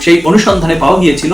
সেই অনুসন্ধানে পাওয়া গিয়েছিল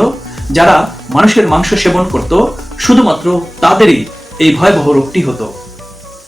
যারা মানুষের মাংস সেবন করত, শুধুমাত্র তাদেরই এই ভয়াবহ রোগটি হতো।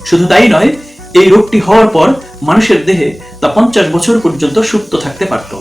শুধু তাই নয়, এই রোগটি হওয়ার পর মানুষের দেহে তা পঞ্চাশ বছর পর্যন্ত সুপ্ত থাকতে পারত।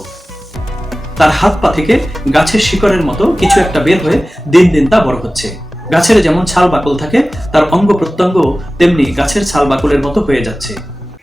তার হাত পা থেকে গাছের শিকড়ের মতো কিছু একটা বের হয়ে দিন দিন তা বড় হচ্ছে। গাছের যেমন ছাল বাকল থাকে, তার অঙ্গ প্রত্যঙ্গ তেমনি গাছের ছাল বাকলের মতো হয়ে যাচ্ছে।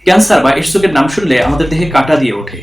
ক্যান্সার বা এডসোকের নাম শুনলে আমাদের দেহে কাটা দিয়ে ওঠে।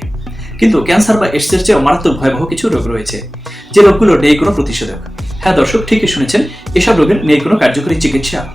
কিন্তু ক্যান্সার বা এডসের চেয়েও মারাত্মক ভয়াবহ কিছু রোগ রয়েছে। যে রোগগুলোর নেই কোনো প্রতিষেধক। হ্যাঁ দর্শক, ঠিকই শুনেছেন, এসব রোগের নেই কোনো কার্যকরী চিকিৎসা।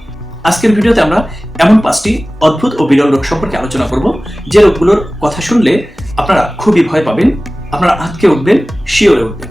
আজকের ভিডিওতে আমরা এমন পাঁচটি অদ্ভুত ও বিরল রোগ সম্পর্কে আলোচনা করব, যে রোগগুলোর কথা শুনলে আপনারা খুবই ভয় পাবেন, আপনারা আঁতকে উঠবেন, শিওরে উঠবেন।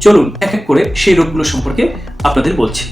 চলুন এক এক করে সেই রোগগুলো সম্পর্কে আপনাদের বলছি।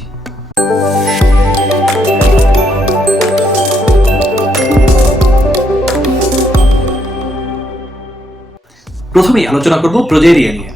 প্রথমেই আলোচনা করব প্রজেরিয়া নিয়ে।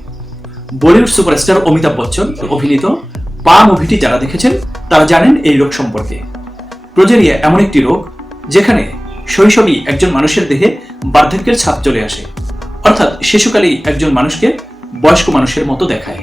বলিউড সুপারস্টার অমিতাভ বচ্চন অভিনীত পা মুভিটি যারা দেখেছেন, তারা জানেন এই রোগ সম্পর্কে। প্রজেরিয়া এমন একটি রোগ যেখানে শৈশবেই একজন মানুষের দেহে বার্ধক্যের ছাপ চলে আসে। অর্থাৎ শিশুকালেই একজন মানুষকে বয়স্ক মানুষের মতো দেখায়।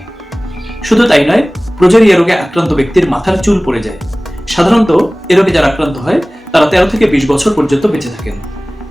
শুধু তাই নয় প্রজেরিয়া রোগে আক্রান্ত ব্যক্তির মাথার চুল পড়ে যায়। সাধারণত এ রোগে যারা আক্রান্ত হয়, তারা তেরো থেকে বিশ বছর পর্যন্ত বেঁচে থাকেন।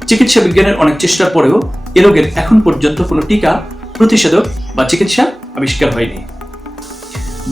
চিকিৎসা বিজ্ঞানের অনেক চেষ্টার পরেও এ রোগের এখন পর্যন্ত কোনো টিকা, প্রতিষেধক বা চিকিৎসা আবিষ্কার হয়নি।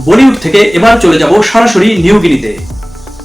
বলিউড থেকে এবার চলে যাব সরাসরি নিউগিনিতে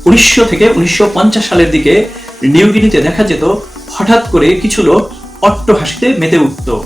উনিশশো থেকে উনিশশো সালের দিকে নিউগিনিতে দেখা যেত হঠাৎ করে কিছু লোক অট্ট হাসিতে মেতে উঠত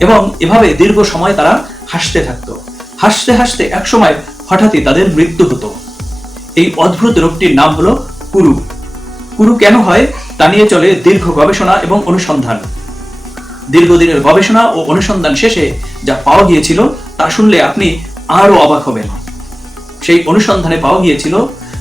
এবং এভাবে দীর্ঘ সময় তারা হাসতে থাকতো। হাসতে হাসতে একসময় হঠাৎই তাদের মৃত্যু হতো। এই অদ্ভুত রোগটির নাম হলো কুরু। কুরু কেন হয়? তা নিয়ে চলে দীর্ঘ গবেষণা এবং অনুসন্ধান। দীর্ঘদিনের গবেষণা ও অনুসন্ধান শেষে যা পাওয়া গিয়েছিল তা শুনলে আপনি আরও অবাক হবেন। সেই অনুসন্ধানে পাওয়া গিয়েছিল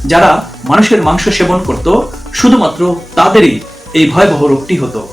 যারা মানুষের মাংস সেবন করত, শুধুমাত্র তাদেরই এই ভয়াবহ রোগটি হতো।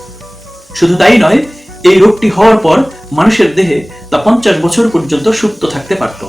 শুধু তাই নয়, এই রোগটি হওয়ার পর মানুষের দেহে তা পঞ্চাশ বছর পর্যন্ত সুপ্ত থাকতে পারত।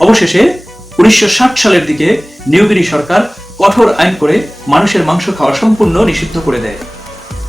অবশেষে উনিশশো ষাট সালের দিকে নিউগিরি সরকার কঠোর আইন করে মানুষের মাংস খাওয়া সম্পূর্ণ নিষিদ্ধ করে দেয়।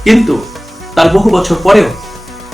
কিন্তু তার বহু বছর পরেও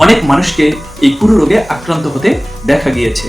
অনেক মানুষকে এই কুরু রোগে আক্রান্ত হতে দেখা গিয়েছে।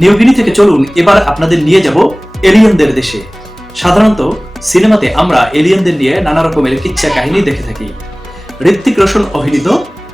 নিউগিনি থেকে চলুন, এবার আপনাদের নিয়ে যাব এলিয়েনদের দেশে। সাধারণত সিনেমাতে আমরা এলিয়েনদের নিয়ে নানা রকমের কিচ্ছা কাহিনী দেখে থাকি। ঋত্বিক রোশন অভিনীত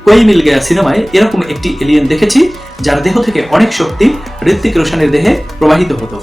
কই মিল গেয়া সিনেমায় এরকম একটি এলিয়েন দেখেছি, যার দেহ থেকে অনেক শক্তি ঋত্বিক রোশনের দেহে প্রবাহিত হতো।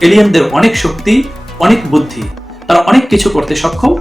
এলিয়েনদের অনেক শক্তি অনেক বুদ্ধি, তারা অনেক কিছু করতে সক্ষম,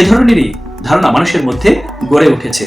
এ ধরনেরই ধারণা মানুষের মধ্যে গড়ে উঠেছে।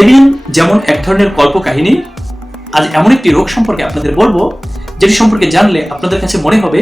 এলিয়েন যেমন এক ধরনের কল্পকাহিনী, আজ এমন একটি রোগ সম্পর্কে আপনাদের বলব, যেটি সম্পর্কে জানলে আপনাদের কাছে মনে হবে,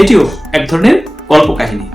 এটিও এক ধরনের কল্পকাহিনী।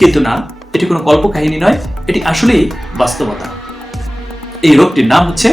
কিন্তু না, এটি কোনো কল্পকাহিনী নয়, এটি আসলেই বাস্তবতা। এই রোগটির নাম হচ্ছে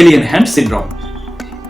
alien hand syndrome.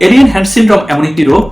Alien hand syndrome এমন একটি রোগ,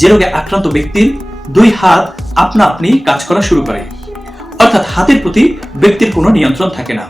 যে রোগে আক্রান্ত ব্যক্তির দুই হাত আপনা আপনি কাজ করা শুরু করে। অর্থাৎ হাতের প্রতি ব্যক্তির কোনো নিয়ন্ত্রণ থাকে না।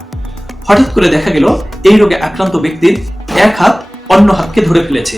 হঠাৎ করে দেখা গেল, এই রোগে আক্রান্ত ব্যক্তির এক হাত অন্য হাতকে ধরে ফেলেছে,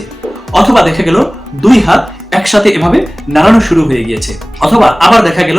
অথবা দেখা গেল দুই হাত একসাথে এভাবে নাড়ানো শুরু হয়ে গিয়েছে, অথবা আবার দেখা গেল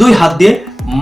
দুই হাত দিয়ে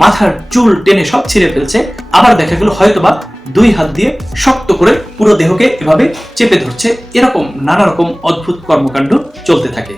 মাথার চুল টেনে সব ছিঁড়ে ফেলছে, আবার দেখা গেল হয়তোবা দুই হাত দিয়ে শক্ত করে পুরো দেহকে এভাবে চেপে ধরছে। এরকম নানা রকম অদ্ভুত কর্মকাণ্ড চলতে থাকে।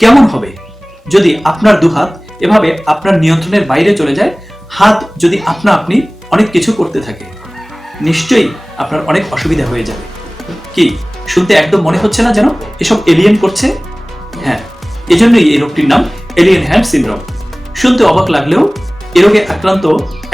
কেমন হবে? যদি আপনার দুহাত এভাবে আপনার নিয়ন্ত্রণের বাইরে চলে যায়, হাত যদি আপনা আপনি অনেক কিছু করতে থাকে, নিশ্চয়ই আপনার অনেক অসুবিধা হয়ে যাবে। কি, শুনতে একদম মনে হচ্ছে না যেন এসব এলিয়েন করছে? হ্যাঁ এজন্যই এই রোগটির নাম এলিয়েন হ্যান্ড সিনড্রোম শুনতে অবাক লাগলেও এ রোগে আক্রান্ত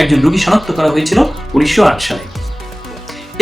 একজন রোগী শনাক্ত করা হয়েছিল উনিশশো আট সালে।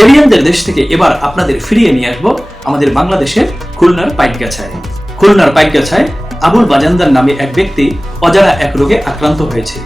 এলিয়েনদের দেশ থেকে এবার আপনাদের ফিরিয়ে নিয়ে আসব আমাদের বাংলাদেশের খুলনার পাইকগাছায়। খুলনার পাইকগাছায় আবুল বাজান্দার নামে এক ব্যক্তি অজানা এক রোগে আক্রান্ত হয়েছে।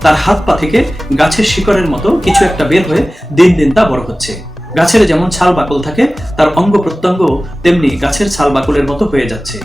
তার হাত পা থেকে গাছের শিকড়ের মতো কিছু একটা বের হয়ে দিন দিন তা বড় হচ্ছে। গাছের যেমন ছাল বাকল থাকে, তার অঙ্গ প্রত্যঙ্গ তেমনি গাছের ছাল বাকলের মতো হয়ে যাচ্ছে।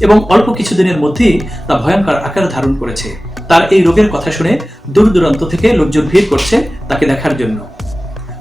এবং অল্প কিছুদিনের মধ্যেই তা ভয়ঙ্কর আকার ধারণ করেছে। তার এই রোগের কথা শুনে দূর দূরান্ত থেকে লোকজন ভিড় করছে তাকে দেখার জন্য।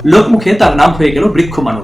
লোকমুখে তার নাম হয়ে গেল বৃক্ষ মানব।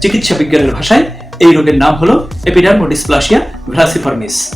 চিকিৎসা বিজ্ঞানের ভাষায় এই রোগের নাম হলো এপিডার্মোডিসপ্লাসিয়া ভ্রাসিফর্মিস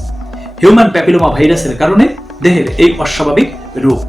হিউম্যান প্যাপিলোমা ভাইরাসের কারণে দেহের এই অস্বাভাবিক রূপ।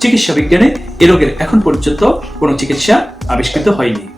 চিকিৎসা বিজ্ঞানে এ রোগের এখন পর্যন্ত কোনো চিকিৎসা আবিষ্কৃত হয়নি।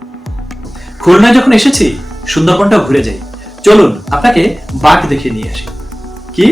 খুলনায় যখন এসেছি, সুন্দরবনটাও ঘুরে যাই। চলুন, আপনাকে বাঘ দেখে নিয়ে আসি। কি?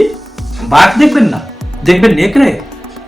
বাঘ দেখবেন না? দেখবেন নেকড়ে?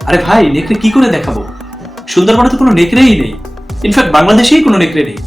আরে ভাই, নেকড়ে কি করে দেখাবো? সুন্দরবনে তো কোনো নেকড়েই নেই। ইনফ্যাক্ট বাংলাদেশেই কোনো নেকড়ে নেই।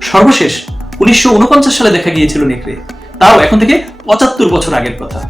সর্বশেষ উনিশশো উনপঞ্চাশ সালে দেখা গিয়েছিল নেকড়ে। তাও এখন থেকে পঁচাত্তর বছর আগের কথা।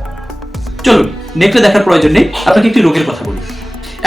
চলুন, নেকড়ে দেখার প্রয়োজন নেই, আপনাকে একটি রোগের কথা বলি।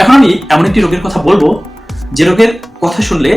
এখন আমি এমন একটি রোগের কথা বলব, যে রোগের কথা শুনলে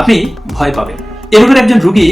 আপনি ভয় পাবেন। এ রোগের একজন রোগী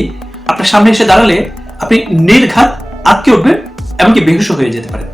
আপনার সামনে এসে দাঁড়ালে আপনি নির্ঘাত আটকে উঠবেন, এমনকি বেহুশ হয়ে যেতে পারেন।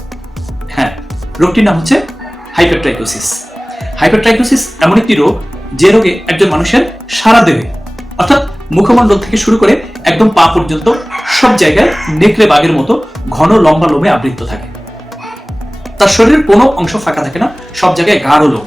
হ্যাঁ রোগটির নাম হচ্ছে হাইপারট্রাইকোসিস। হাইপারট্রাইকোসিস এমন একটি রোগ, যে রোগে একজন মানুষের সারা দেহে, অর্থাৎ মুখমণ্ডল থেকে শুরু করে একদম পা পর্যন্ত সব জায়গায় নেকড়ে বাঘের মতো ঘন লম্বা লোমে আবৃত থাকে। তার শরীরের কোনো অংশ ফাঁকা থাকে না, সব জায়গায় গাঢ় লোম।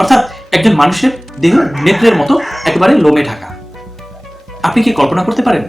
অর্থাৎ একজন মানুষের দেহ নেকড়ের মতো একেবারে লোমে ঢাকা। আপনি কি কল্পনা করতে পারেন,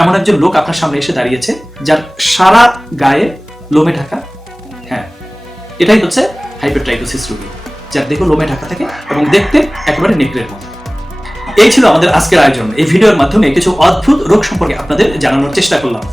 এমন একজন লোক আপনার সামনে এসে দাঁড়িয়েছে যার সারা গায়ে লোমে ঢাকা? হ্যাঁ এটাই হচ্ছে হাইপারট্রাইকোসিস রোগী, যার দেহ লোমে ঢাকা থাকে এবং দেখতে একেবারে নেকড়ের মতো। এই ছিল আমাদের আজকের আয়োজন। এই ভিডিওর মাধ্যমে কিছু অদ্ভুত রোগ সম্পর্কে আপনাদের জানানোর চেষ্টা করলাম।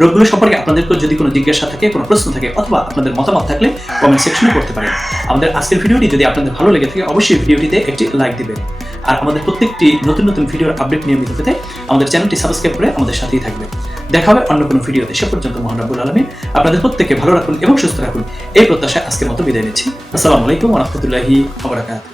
রোগগুলো সম্পর্কে আপনাদের যদি কোনো জিজ্ঞাসা থাকে, কোনো প্রশ্ন থাকে অথবা আপনাদের মতামত থাকলে কমেন্ট সেকশনে করতে পারেন। আমাদের আজকের ভিডিওটি যদি আপনাদের ভালো লেগে থাকে, অবশ্যই ভিডিওটিতে একটি লাইক দিবেন। আর আমাদের প্রত্যেকটি নতুন নতুন ভিডিওর আপডেট নিয়মিত পেতে আমাদের চ্যানেলটি সাবস্ক্রাইব করে আমাদের সাথেই থাকবেন। দেখা হবে অন্য কোনো ভিডিওতে। সে পর্যন্ত মোহান রাবুল আলমী আপনাদের প্রত্যেককে ভালো রাখুন এবং সুস্থ রাখুন। এই প্রত্যাশায় আজকের মতো বিদায় নিচ্ছি। আসসালামু আলাইকুম রহমতুল্লাহি আবরাকাত